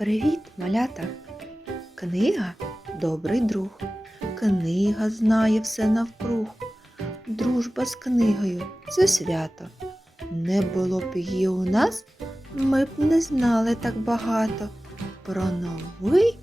Привіт, малята! Книга добрий друг. Книга знає все навкруг. Дружба з книгою це свято. Не було б її у нас, ми б не знали так багато про новий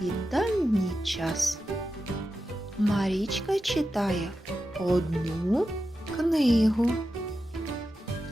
і давній час. Марічка читає одну книгу,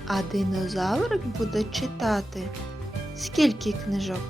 а динозаврик буде читати Скільки книжок?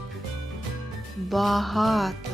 Багато.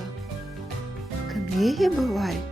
Книги бувають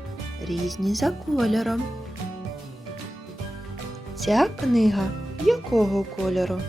різні за кольором. Ця книга якого кольору?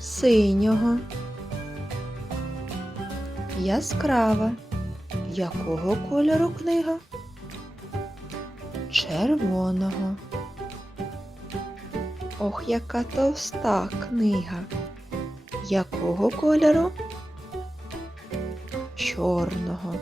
Синього. Яскрава. Якого кольору книга? Червоного. Ох, яка товста книга. Якого кольору? Чорного.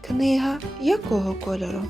Книга якого кольору?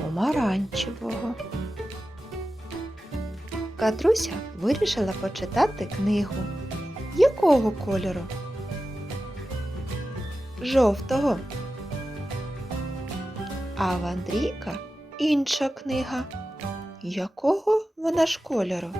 Помаранчевого. Катруся вирішила почитати книгу. Якого кольору? Жовтого. А в Андрійка інша книга. Якого вона ж кольору?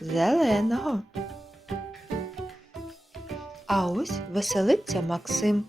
Зеленого. А ось веселиться Максим.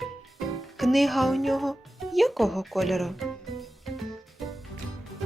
Книга у нього якого кольору?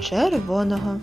Червоного.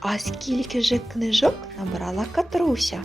А скільки же книжок набрала Катруся?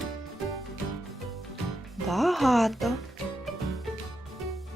Багато.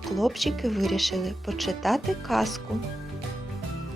Хлопчики вирішили почитати казку.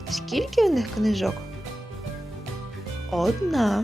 Скільки в них книжок? Одна.